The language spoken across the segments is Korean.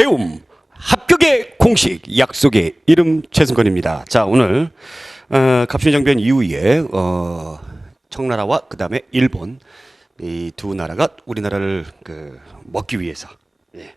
배움 합격의 공식 약속의 이름 최승건입니다. 자 오늘 어, 갑신정변 이후에 어, 청나라와 그 다음에 일본 이 두 나라가 우리나라를 그 먹기 위해서 예.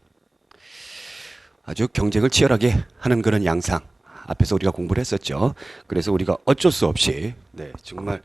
아주 경쟁을 치열하게 하는 그런 양상 앞에서 우리가 공부를 했었죠. 그래서 우리가 어쩔 수 없이 네, 정말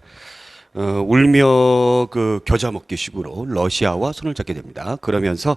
어, 울며 그 겨자 먹기 식으로 러시아와 손을 잡게 됩니다. 그러면서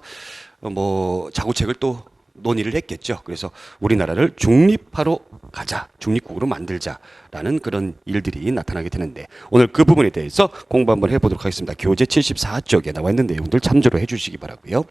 어, 뭐 자구책을 또 논의를 했겠죠. 그래서 우리나라를 중립화로 가자, 중립국으로 만들자라는 그런 일들이 나타나게 되는데 오늘 그 부분에 대해서 공부 한번 해보도록 하겠습니다. 교재 74쪽에 나와 있는 내용들 참조를 해주시기 바라고요.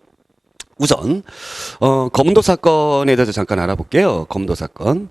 우선 어, 검도 사건에 대해서 잠깐 알아볼게요. 검도 사건.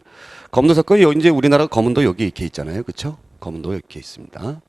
검도 사건이 이제 우리나라 검은도 여기 이렇게 있잖아요. 그렇죠? 검은도 이렇게 있습니다.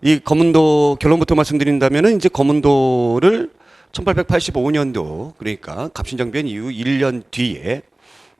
이 검은도 결론부터 말씀드린다면은 이제 검은도를 1885년도 그러니까 갑신정변 이후 1년 뒤에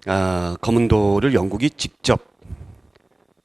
아, 검은도를 영국이 직접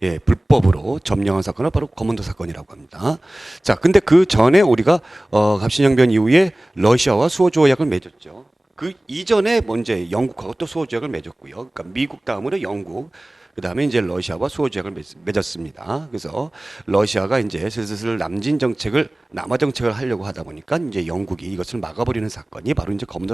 예, 불법으로 점령한 사건은 바로 검은도 사건이라고 합니다. 자, 근데 그 전에 우리가 어, 갑신정변 이후에 러시아와 수호 조약을 맺었죠. 그 이전에 먼저 영국하고 또 수호 조약을 맺었고요. 그러니까 미국 다음으로 영국, 그 다음에 이제 러시아와 수호 조약을 맺, 맺었습니다. 그래서 러시아가 이제 슬슬 남진 정책을 남아 정책을 하려고 하다 보니까 이제 영국이 이것을 막아버리는 사건이 바로 이제 검은도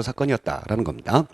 사건이었다라는 겁니다.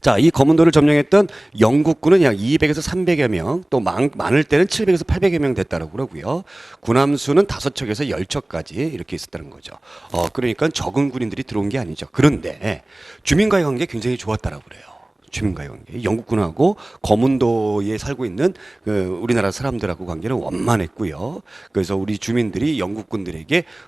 자, 이 검은도를 점령했던 영국군은 약 200에서 300여 명, 또 많, 많을 때는 700에서 800여 명 됐다고 그러고요. 군함 수는 5척에서 10척까지 이렇게 있었다는 거죠. 어, 그러니까 적은 군인들이 들어온 게 아니죠. 그런데 주민과의 관계 굉장히 좋았다라고 그래요. 주민과의 관계. 영국군하고 검은도에 살고 있는 그 우리나라 사람들하고 관계는 원만했고요. 그래서 우리 주민들이 영국군들에게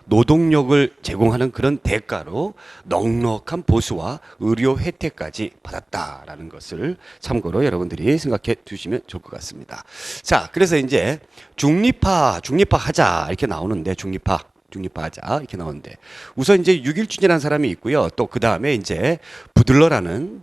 노동력을 제공하는 그런 대가로 넉넉한 보수와 의료 혜택까지 받았다라는 것을 참고로 여러분들이 생각해 두시면 좋을 것 같습니다. 자, 그래서 이제 중립화, 중립화 하자 이렇게 나오는데 중립화 중립화하자 이렇게 나오는데 우선 이제 육일준이라는 사람이 있고요. 또 그 다음에 이제 부들러라는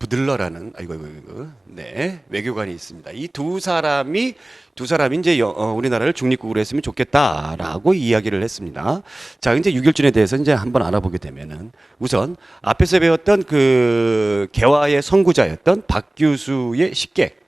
부들러라는 아이고 이거 이거 네 외교관이 있습니다. 이 두 사람이 두 사람이 이제 여- 어, 우리나라를 중립국으로 했으면 좋겠다라고 이야기를 했습니다. 자 이제 육일준에 대해서 이제 한번 알아보게 되면은 우선 앞에서 배웠던 그 개화의 선구자였던 박규수의 식객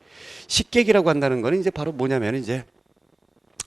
식객이라고 한다는 거는 이제 바로 뭐냐면 이제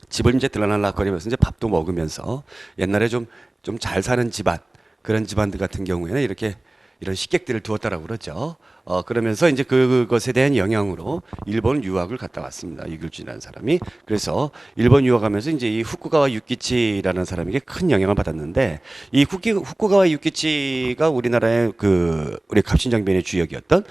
집을 이제 들락날락거리면서 이제 밥도 먹으면서 옛날에 좀 좀 잘 사는 집안 그런 집안들 같은 경우에는 이렇게 이런 식객들을 두었다라고 그러죠. 어 그러면서 이제 그것에 대한 영향으로 일본 유학을 갔다 왔습니다. 유길준이라는 사람이 그래서 일본 유학하면서 이제 이 후쿠가와 유키치라는 사람에게 큰 영향을 받았는데 이 후키, 후쿠가와 유키치가 우리나라의 그 우리 갑신정변의 주역이었던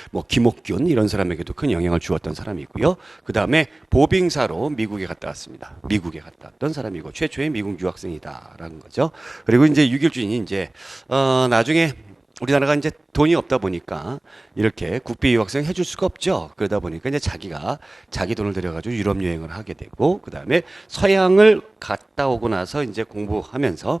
뭐 김옥균 이런 사람에게도 큰 영향을 주었던 사람이고요. 그 다음에 보빙사로 미국에 갔다 왔습니다. 미국에 갔다 왔던 사람이고 최초의 미국 유학생이다라는 거죠. 그리고 이제 유길준이 이제 어 나중에 우리나라가 이제 돈이 없다 보니까 이렇게 국비 유학생 해줄 수가 없죠. 그러다 보니까 이제 자기가 자기 돈을 들여가지고 유럽 여행을 하게 되고 그 다음에 서양을 갔다 오고 나서 이제 공부하면서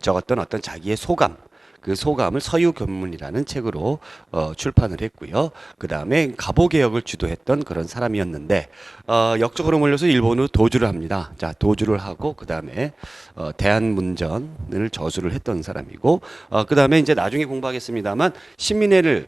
적었던 어떤 자기의 소감. 그 소감을 서유견문이라는 책으로 어, 출판을 했고요. 그 다음에 갑오 개혁을 주도했던 그런 사람이었는데 어, 역적으로 몰려서 일본으로 도주를 합니다. 자 도주를 하고 그 다음에 어, 대한문전을 저수를 했던 사람이고 어, 그 다음에 이제 나중에 공부하겠습니다만 신민회를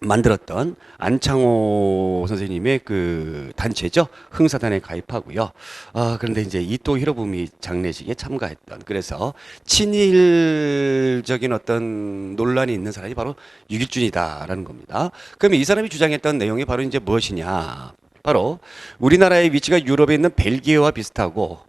만들었던 안창호 선생님의 그 단체죠 흥사단에 가입하고요. 아 그런데 이제 이토 히로부미 장례식에 참가했던 그래서 친일적인 어떤 논란이 있는 사람이 바로 유길준이다라는 겁니다. 그러면 이 사람이 주장했던 내용이 바로 이제 무엇이냐? 바로 우리나라의 위치가 유럽에 있는 벨기에와 비슷하고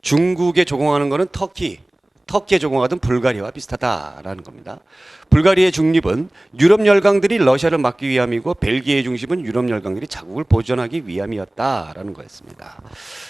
중국에 조공하는 거는 터키, 터키에 조공하던 불가리아와 비슷하다라는 겁니다. 불가리아의 중립은 유럽 열강들이 러시아를 막기 위함이고 벨기에의 중심은 유럽 열강들이 자국을 보존하기 위함이었다라는 거였습니다.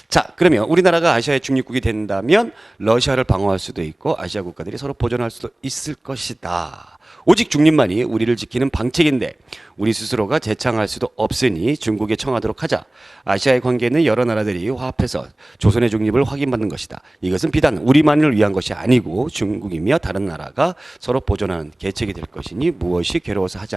자, 그러면 우리나라가 아시아의 중립국이 된다면 러시아를 방어할 수도 있고 아시아 국가들이 서로 보존할 수도 있을 것이다. 오직 중립만이 우리를 지키는 방책인데 우리 스스로가 재창할 수도 없으니 중국에 청하도록 하자. 아시아의 관계는 여러 나라들이 화합해서 조선의 중립을 확인받는 것이다. 이것은 비단 우리만을 위한 것이 아니고 중국이며 다른 나라가 서로 보존하는 계책이 될 것이니 무엇이 괴로워서 하지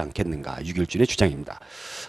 않겠는가. 유길준의 주장입니다.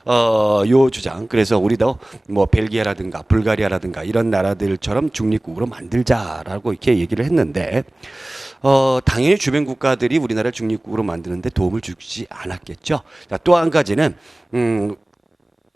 어, 요 주장. 그래서 우리도 뭐 벨기에라든가 불가리아라든가 이런 나라들처럼 중립국으로 만들자라고 이렇게 얘기를 했는데 어, 당연히 주변 국가들이 우리나라를 중립국으로 만드는데 도움을 주지 않았겠죠. 자, 또한 가지 는 음,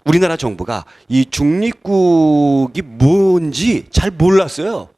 우리나라 정부가 이 중립국이 뭔지 잘 몰랐어요.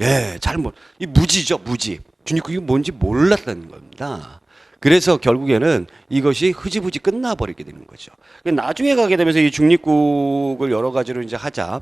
예, 잘 몰. 이 무지죠, 무지. 중립국이 뭔지 몰랐다는 겁니다. 그래서 결국에는 이것이 흐지부지 끝나버리게 되는 거죠. 나중에 가게 되면서 이 중립국을 여러 가지로 이제 하자.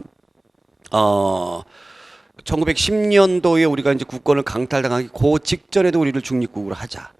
어, 1910년도에 우리가 이제 국권을 강탈당하기 그 직전에도 우리를 중립국으로 하자.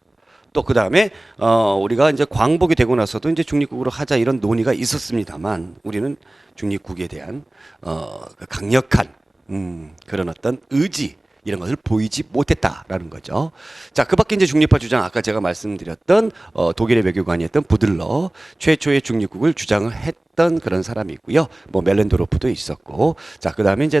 또 그 다음에 어 우리가 이제 광복이 되고 나서도 이제 중립국으로 하자 이런 논의가 있었습니다만 우리는 중립국에 대한 어그 강력한 음 그런 어떤 의지 이런 것을 보이지 못했다라는 거죠. 자, 그 밖에 이제 중립화 주장 아까 제가 말씀드렸던 어, 독일의 외교관이었던 부들러 최초의 중립국을 주장을 했던 그런 사람이 있고요. 뭐 멜렌도로프도 있었고, 자 그 다음에 이제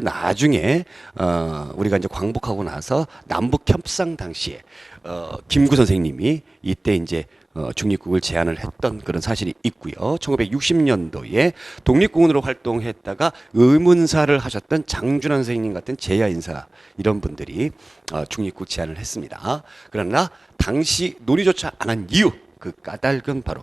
나중에 어, 우리가 이제 광복하고 나서 남북 협상 당시에 어, 김구 선생님이 이때 이제 어, 중립국을 제안을 했던 그런 사실이 있고요. 1960년도에 독립군으로 활동했다가 의문사를 하셨던 장준환 선생님 같은 제야 인사 이런 분들이 어, 중립국 제안을 했습니다. 그러나 당시 논의조차 안 한 이유 그 까닭은 바로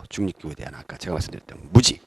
중립국에 대한 아까 제가 말씀드렸던 무지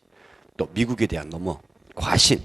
또 미국에 대한 너무 과신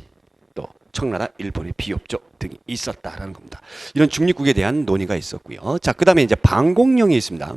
또 청나라 일본의 비협조 등이 있었다라는 겁니다. 이런 중립국에 대한 논의가 있었고요. 자, 그다음에 이제 방공령이 있습니다.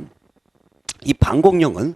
이 방공령은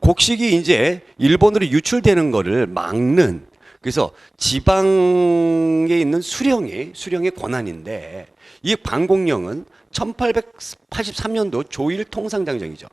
곡식이 이제 일본으로 유출되는 거를 막는 그래서 지방에 있는 수령의 수령의 권한인데 이 방공령은 1883년도 조일 통상장정이죠.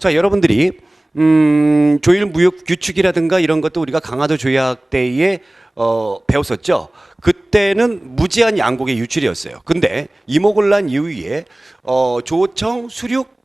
자, 여러분들이 음, 조일 무역 규칙이라든가 이런 것도 우리가 강화도 조약 때에 어, 배웠었죠. 그때는 무제한 양곡의 유출이었어요. 근데 이모곤란 이후에 어, 조청 수륙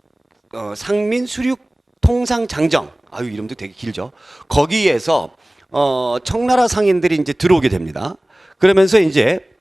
어, 상민 수륙 통상 장정 아유 이름도 되게 길죠. 거기에서 어, 청나라 상인들이 이제 들어오게 됩니다. 그러면서 이제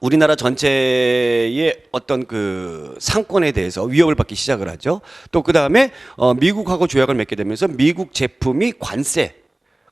우리나라 전체의 어떤 그 상권에 대해서 위협을 받기 시작을 하죠. 또 그 다음에 어, 미국하고 조약을 맺게 되면서 미국 제품이 관세,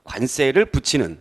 관세를 붙이는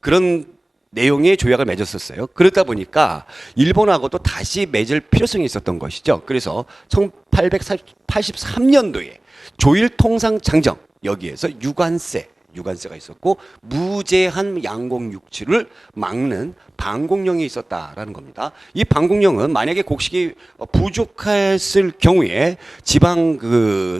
그런 내용의 조약을 맺었었어요. 그러다 보니까 일본하고도 다시 맺을 필요성이 있었던 것이죠. 그래서 1883년도에 조일 통상 장정 여기에서 유관세 유관세가 있었고 무제한 육출을 막는 방공령이 있었다라는 겁니다. 이 방공령은 만약에 곡식이 부족했을 경우에 지방 그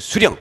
수령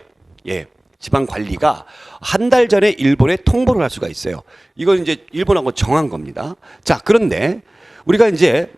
예 지방 관리가 한 달 전에 일본에 통보를 할 수가 있어요. 이건 이제 일본하고 정한 겁니다. 자 그런데 우리가 이제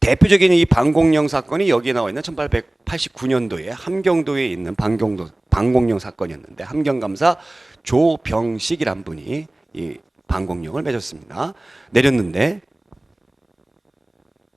대표적인 이 방공령 사건이 여기에 나와 있는 1889년도에 함경도에 있는 방경도 방공령 사건이었는데 함경감사 조병식이란 분이 이 방공령을 맺었습니다. 내렸는데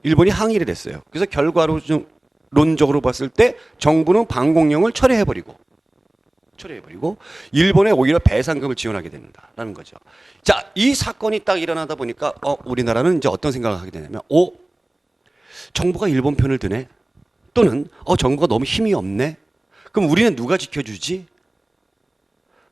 일본이 항의를 했어요. 그래서 결과로 좀 론적으로 봤을 때 정부는 방공령을 철회해버리고 철회해버리고 일본에 오히려 배상금을 지원하게 된다라는 거죠. 자, 이 사건이 딱 일어나다 보니까 어, 우리나라는 이제 어떤 생각을 하게 되냐면, 오, 정부가 일본 편을 드네. 또는 어, 정부가 너무 힘이 없네. 그럼 우리는 누가 지켜주지?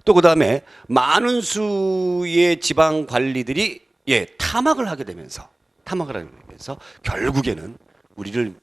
또 그 다음에 많은 수의 지방 관리들이 예, 탐악을 하게 되면서 탐악을 하게 되면서 결국에는 우리를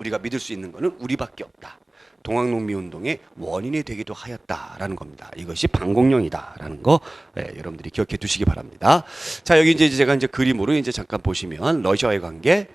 우리가 믿을 수 있는 거는 우리밖에 없다. 동학농미 운동의 원인이 되기도 하였다라는 겁니다. 이것이 방공령이다라는 거 예, 여러분들이 기억해 두시기 바랍니다. 자 여기 이제 제가 이제 그림으로 이제 잠깐 보시면 러시아의 관계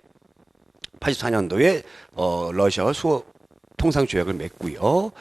84년도에 어, 러시아와 수호 통상 조약을 맺고요.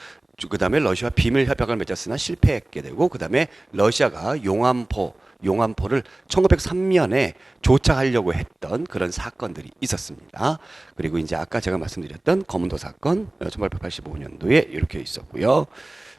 그 다음에 러시아 비밀 협약을 맺었으나 실패했게 되고 그 다음에 러시아가 용암포 용암포를 1903년에 조차하려고 했던 그런 사건들이 있었습니다. 그리고 이제 아까 제가 말씀드렸던 검은도 사건 1885년도에 이렇게 있었고요.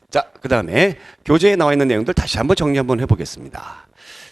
자, 그 다음에 교재에 나와 있는 내용들 다시 한번 정리 한번 해보겠습니다.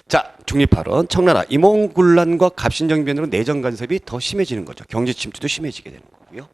자, 중립발언, 청나라, 임원군란과 갑신정변으로 내정 간섭이 더 심해지는 거죠. 경제 침투도 심해지게 되는 거고요.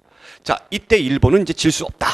자, 이때 일본은 이제 질 수 없다.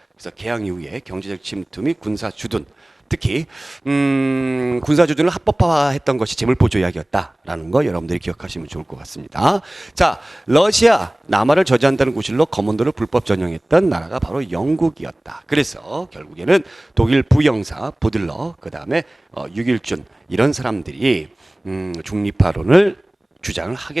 그래서 개항 이후에 경제적 침투 및 군사 주둔, 특히 음, 군사 주둔을 합법화했던 것이 재물보조 이야기였다라는 거 여러분들이 기억하시면 좋을 것 같습니다. 자, 러시아 남하를 저지한다는 구실로 검은도를 불법 전용했던 나라가 바로 영국이었다. 그래서 결국에는 독일 부영사 보들러 그 다음에 어, 육일준 이런 사람들이 음, 중립파론을 주장을 하게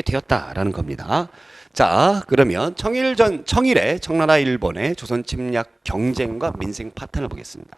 되었다라는 겁니다. 자, 그러면 청일전 청일의 청나라 일본의 조선 침략 경쟁과 민생 파탄을 보겠습니다.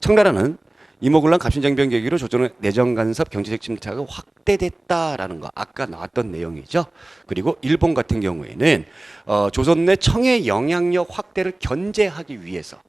청나라는 이모군란 갑신정변 계기로 조선의 내정 간섭 경제적 침략이 확대됐다라는 거 아까 나왔던 내용이죠. 그리고 일본 같은 경우에는 어, 조선 내 청의 영향력 확대를 견제하기 위해서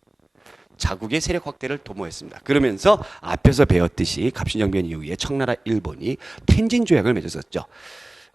자국의 세력 확대를 도모했습니다. 그러면서 앞에서 배웠듯이 갑신정변 이후에 청나라 일본이 텐진 조약을 맺었었죠.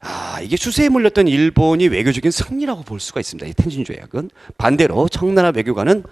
아, 이게 수세에 몰렸던 일본이 외교적인 승리라고 볼 수가 있습니다. 이 텐진 조약은 반대로 청나라 외교관은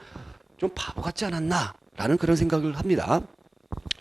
좀 바보 같지 않았나라는 그런 생각을 합니다.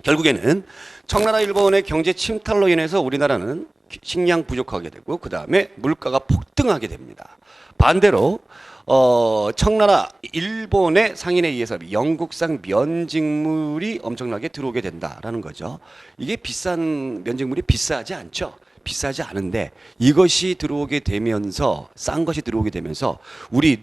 결국에는 청나라 일본의 경제 침탈로 인해서 우리나라는 식량 부족하게 되고 그 다음에 물가가 폭등하게 됩니다. 반대로 어, 청나라 일본의 상인에 의해서 영국산 면직물이 엄청나게 들어오게 된다라는 거죠. 이게 비싼 면직물이 비싸지 않죠. 비싸지 않은데 이것이 들어오게 되면서 싼 것이 들어오게 되면서 우리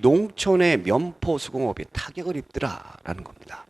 농촌의 면포 수공업이 타격을 입더라라는 겁니다.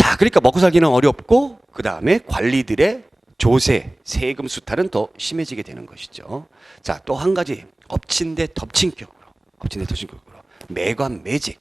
자, 그러니까 먹고 살기는 어렵고 그 다음에 관리들의 조세, 세금 수탈은 더 심해지게 되는 것이죠. 자, 또 한 가지. 엎친 데 덮친 격으로, 엎친 데 덮친 격으로. 매관 매직,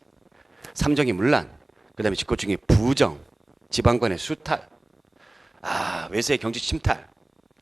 삼정이 문란, 그 다음에 중에 부정, 지방관의 수탈, 아, 외세의 경제 침탈.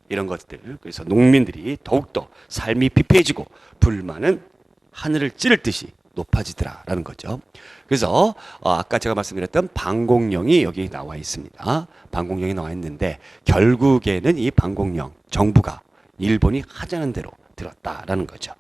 이런 것들. 그래서 농민들이 더욱더 삶이 피폐해지고 불만은 하늘을 찌를 듯이 높아지더라라는 거죠. 그래서 어, 아까 제가 말씀드렸던 방공령이 여기 나와 있습니다. 방공령이 나와 있는데 결국에는 이 방공령 정부가 일본이 하자는 대로 들었다라는 거죠.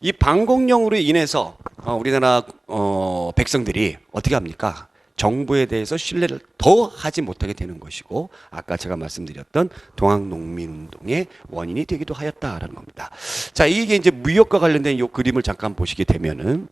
이 방공령으로 인해서 어, 우리나라 어, 백성들이 어떻게 합니까? 정부에 대해서 신뢰를 더 하지 못하게 되는 것이고 아까 제가 말씀드렸던 동학농민운동의 원인이 되기도 하였다라는 겁니다. 자 이게 이제 무역과 관련된 이 그림을 잠깐 보시게 되면은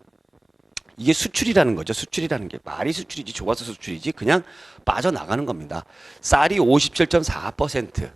이게 수출이라는 거죠. 수출이라는 게 말이 수출이지 좋아서 수출이지 그냥 빠져나가는 겁니다. 쌀이 57.4%,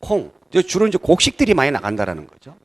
콩 주로 이제 곡식들이 많이 나간다라는 거죠.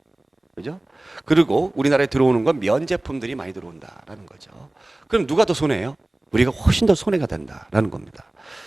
그죠? 그리고 우리나라에 들어오는 건 면 제품들이 많이 들어온다라는 거죠. 그럼 누가 더 손해예요? 우리가 훨씬 더 손해가 된다라는 겁니다.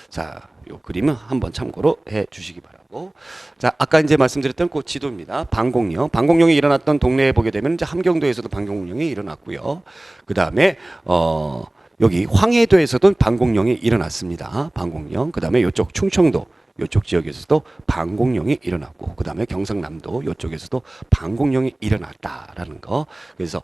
자, 요 그림은 한번 참고로 해 주시기 바 라고. 자, 아까 이제 말씀드렸던 그 지도입니다. 방공령. 방공령이 일어났던 동네에 보게 되면 이제 함경도에서도 방공령이 일어났고요. 그 다음에 어 여기 황해도에서도 방공령이 일어났습니다. 방공령. 그 다음에 요쪽 충청도 요쪽 지역에서도 방공령이 일어났고 그 다음에 경상남도 요쪽에서도 방공령이 일어났다라는 거. 그래서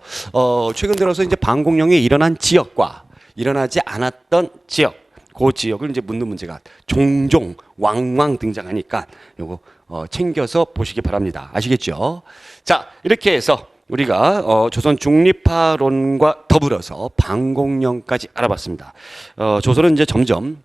어 최근 들어서 이제 방공령이 일어난 지역과 일어나지 않았던 지역, 그 지역을 이제 묻는 문제가 종종 왕왕 등장하니까 요거 어, 챙겨서 보시기 바랍니다. 아시겠죠? 자, 이렇게 해서 우리가 어, 조선 중립화론과 더불어서 방공령까지 알아봤습니다. 어, 조선은 이제 점점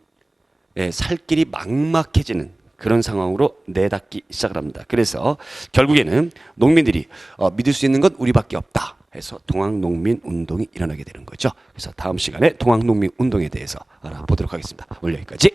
예, 살 길이 막막해지는 그런 상황으로 내닫기 시작을 합니다. 그래서 결국에는 농민들이 어, 믿을 수 있는 건 우리밖에 없다. 해서 동학농민 운동이 일어나게 되는 거죠. 그래서 다음 시간에 동학농민 운동에 대해서 알아보도록 하겠습니다. 오늘 여기까지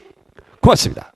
고맙습니다.